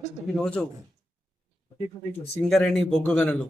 ఈరోజు సింగరేణి బొగ్గు గనులు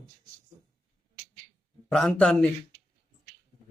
ప్రాంతాన్ని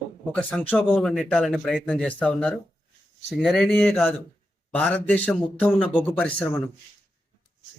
ఒక సంక్షోభంలో నెట్టాలనే ప్రయత్నం చేస్తూ ఉన్నారు. సింగరేణియే కాదు భారతదేశం మొత్తం ఉన్న బొగ్గు పరిశ్రమను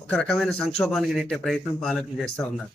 ఒక రకమైన సంక్షోభానికి నెట్టే ప్రయత్నం పాలకులు చేస్తూ ఉన్నారు.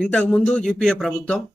ఇంతకుముందు యూపీఏ ప్రభుత్వం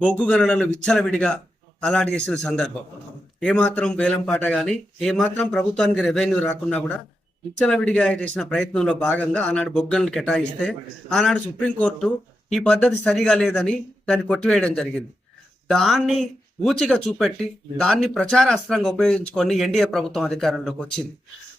బొగ్గు గనులను విచ్చలవిడిగా అలాట్ చేసిన సందర్భం. ఏమాత్రం వేలంపాట కానీ ఏమాత్రం ప్రభుత్వానికి రెవెన్యూ రాకున్నా కూడా విచ్చలవిడిగా చేసిన ప్రయత్నంలో భాగంగా ఆనాడు బొగ్గలను కేటాయిస్తే ఆనాడు సుప్రీంకోర్టు ఈ పద్ధతి సరిగా లేదని దాన్ని కొట్టివేయడం జరిగింది. దాన్ని ఊచిగా చూపెట్టి దాన్ని ప్రచారాస్త్రంగా ఉపయోగించుకొని ఎన్డీఏ ప్రభుత్వం అధికారంలోకి వచ్చింది.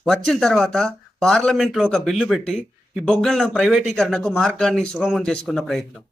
వచ్చిన తర్వాత పార్లమెంట్లో ఒక బిల్లు పెట్టి ఈ బొగ్గలను ప్రైవేటీకరణకు మార్గాన్ని సుగమం చేసుకున్న ప్రయత్నం.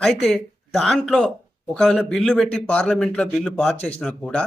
అయితే దాంట్లో ఒకవేళ బిల్లు పెట్టి పార్లమెంట్లో బిల్లు పాస్ చేసినా కూడా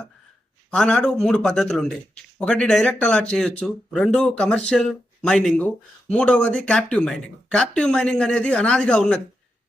ఆనాడు మూడు పద్ధతులు ఉండే ఒకటి డైరెక్ట్ అలాట్ చేయొచ్చు రెండు కమర్షియల్ మైనింగ్ మూడవది క్యాప్టివ్ మైనింగ్ క్యాప్టివ్ మైనింగ్ అనేది అనాదిగా ఉన్నది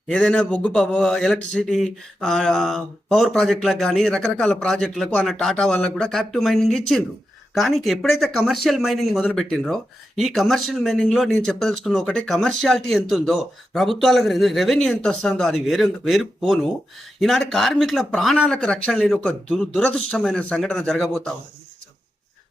ఏదైనా బొగ్గు పవ- ఎలక్ట్రిసిటీ పవర్ ప్రాజెక్టులకు కానీ రకరకాల ప్రాజెక్టులకు అన్న టాటా వాళ్ళకు కూడా క్యాప్టివ్ మైనింగ్ ఇచ్చిండ్రు. కానీ ఎప్పుడైతే కమర్షియల్ మైనింగ్ మొదలుపెట్టినరో ఈ కమర్షియల్ మైనింగ్లో నేను చెప్పదలుచుకున్న ఒకటి కమర్షియాలిటీ ఎంత ఉందో ప్రభుత్వాలకు రెవెన్యూ- రెవెన్యూ ఎంత వస్తుందో అది వేరు వేరు పోను. ఈనాటి కార్మికుల ప్రాణాలకు రక్షణ లేని ఒక దుర్ దురదృష్టమైన సంఘటన జరగబోతా ఉంది.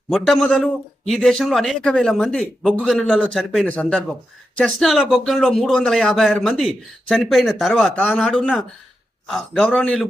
మొట్టమొదలు ఈ దేశంలో అనేక వేల మంది బొగ్గు గనులలో చనిపోయిన సందర్భం. చెస్నాల బొగ్గంలో మూడు వందల యాభై ఆరు మంది చనిపోయిన తర్వాత ఆనాడున్న గౌరవనీయులు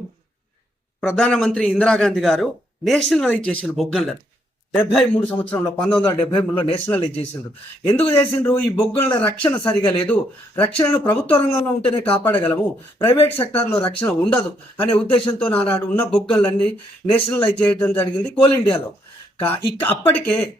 ప్రధానమంత్రి ఇందిరాగాంధీ గారు నేషనలైజ్ చేసిన బొగ్గన్లను డెబ్బై మూడు సంవత్సరంలో పంతొమ్మిది వందల డెబ్బై మూడులో నేషనలైజ్ చేసిండ్రు. ఎందుకు చేసిండ్రు? ఈ బొగ్గుల రక్షణ సరిగా లేదు. రక్షణను ప్రభుత్వ రంగంలో ఉంటేనే కాపాడగలము. ప్రైవేట్ సెక్టార్లో రక్షణ ఉండదు అనే ఉద్దేశంతో నానాడు ఉన్న బొగ్గలన్నీ నేషనలైజ్ చేయడం జరిగింది కోల్ ఇండియాలో. కా ఇక అప్పటికే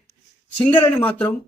సింగరేణి మాత్రం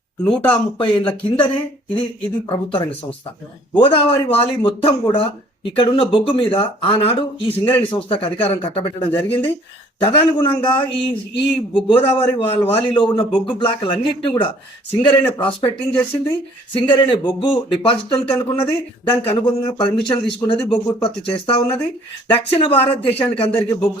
నూట ముప్పై ఏళ్ళ కిందనే ఇది ఇది ప్రభుత్వ రంగ సంస్థ. గోదావరి వాలి మొత్తం కూడా ఇక్కడున్న బొగ్గు మీద ఆనాడు ఈ సింగరేణి సంస్థకు అధికారం కట్టబెట్టడం జరిగింది. తదనుగుణంగా ఈ ఈ గోదావరి వాళ్ళ వాలీలో ఉన్న బొగ్గు బ్లాక్లన్నింటినీ కూడా సింగరేణి ప్రాస్పెక్టింగ్ చేసింది. సింగరేణి బొగ్గు డిపాజిట్లను కనుక్కున్నది. దానికి అనుగుణంగా పర్మిషన్ తీసుకున్నది బొగ్గు ఉత్పత్తి చేస్తూ ఉన్నది. దక్షిణ భారతదేశానికి అందరికీ బొగ్గు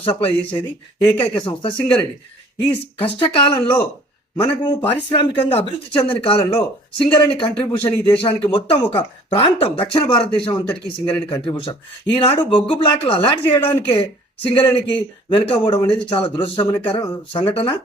సప్లై చేసేది ఏకైక సంస్థ సింగరేణి. ఈ కష్టకాలంలో మనకు పారిశ్రామికంగా అభివృద్ధి చెందని కాలంలో సింగరేణి కంట్రిబ్యూషన్ ఈ దేశానికి మొత్తం ఒక ప్రాంతం దక్షిణ భారతదేశం అంతటికి సింగరేణి కంట్రిబ్యూషన్ ఈనాడు బొగ్గు ప్లాట్లు అలాట్ చేయడానికే సింగరేణికి వెనుకపోవడం అనేది చాలా దురదృష్టకర సంఘటన.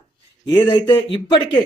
ఏదైతే ఇప్పటికే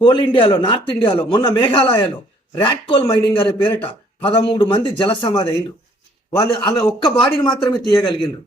కోల్ ఇండియాలో నార్త్ ఇండియాలో మొన్న మేఘాలయలో ర్యాట్ కోల్ మైనింగ్ అనే పేరిట పదమూడు మంది జల సమాధి అయినరు వాళ్ళు అలా ఒక్క బాడీని మాత్రమే తీయగలిగినరు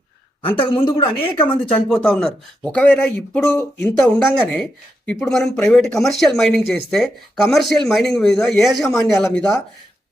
అంతకు ముందు కూడా అనేక మంది చనిపోతూ ఉన్నారు. ఒకవేళ ఇప్పుడు ఇంత ఉండంగానే ఇప్పుడు మనం ప్రైవేట్ కమర్షియల్ మైనింగ్ చేస్తే కమర్షియల్ మైనింగ్ మీద యాజమాన్యాల మీద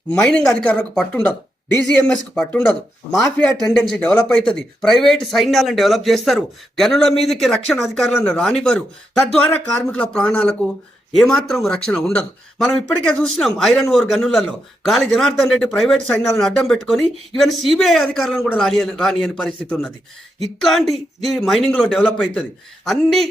మైనింగ్ అధికారులకు పట్టుండదు. డీజీఎంఎస్కి పట్టుండదు. మాఫియా టెండెన్సీ డెవలప్ అవుతుంది ప్రైవేట్ సైన్యాలను డెవలప్ చేస్తారు. గనుల మీదకి రక్షణ అధికారులను రానివ్వరు. తద్వారా కార్మికుల ప్రాణాలకు ఏమాత్రం రక్షణ ఉండదు. మనం ఇప్పటికే చూసినాం ఐరన్ ఓర్ గనులలో గాలి జనార్దన్ రెడ్డి ప్రైవేట్ సైన్యాలను అడ్డం పెట్టుకొని ఈవెన్ సిబిఐ అధికారులను కూడా రాని రానియని పరిస్థితి ఉన్నది. ఇట్లాంటి ఇది మైనింగ్లో డెవలప్ అవుతుంది అన్ని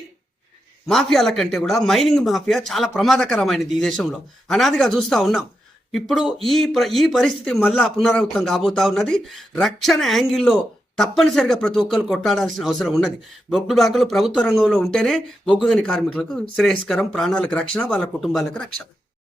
మాఫియాల కంటే కూడా మైనింగ్ మాఫియా చాలా ప్రమాదకరమైనది ఈ దేశంలో. అనాదిగా చూస్తూ ఉన్నాం. ఇప్పుడు ఈ ఈ పరిస్థితి మళ్ళా పునరావృతం కాబోతా ఉన్నది. రక్షణ యాంగిల్లో తప్పనిసరిగా ప్రతి ఒక్కరు కొట్టాడాల్సిన అవసరం ఉన్నది. బొగ్గు బాకలు ప్రభుత్వ రంగంలో ఉంటేనే బొగ్గుగని కార్మికులకు శ్రేయస్కరం ప్రాణాలకు రక్షణ వాళ్ళ కుటుంబాలకు రక్షణ.